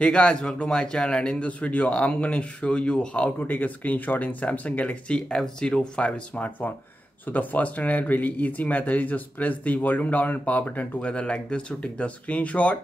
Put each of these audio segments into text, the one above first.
Hey guys, welcome to my channel and in this video I'm going to show you how to take a screenshot in Samsung Galaxy F05 smartphone. So the first and really easy method is just press the volume down and power button together like this to take the screenshot.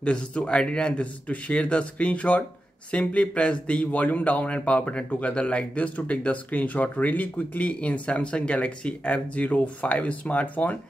This is to edit and this is to share the screenshot. Simply press the volume down and power button together like this to take the screenshot really quickly in Samsung Galaxy F05 smartphone.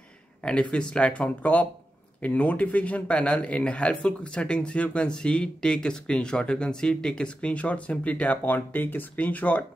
And if we slide from top in notification panel in helpful quick settings you can see take a screenshot. You can see take a screenshot. Simply tap on take a screenshot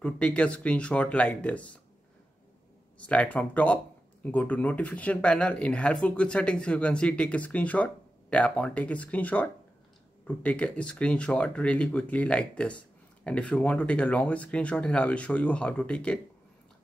to take a screenshot like this. Slide from top. Go to notification panel. In helpful quick settings you can see take a screenshot. Tap on take a screenshot to take a screenshot really quickly like this. And if you want to take a long screenshot here i will show you how to take it.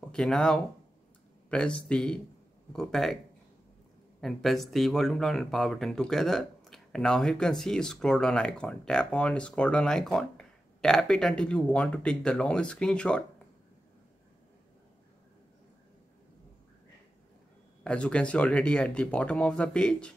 Okay now press the go back and press the volume down and power button together. And now here you can see scroll down icon. Tap on scroll down icon. Tap it until you want to take the long screenshot. As you can see already at the bottom of the page.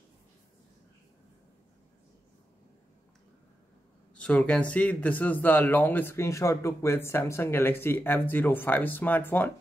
So you can see this is the long screenshot took with Samsung Galaxy F05 smartphone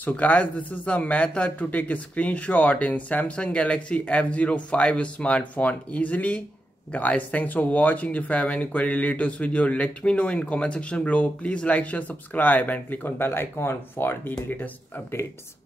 so guys, this is the method to take a screenshot in Samsung Galaxy F05 smartphone easily. Guys, thanks for watching. If you have any query related to this video, let me know in comment section below. Please like, share, subscribe and click on bell icon for the latest updates.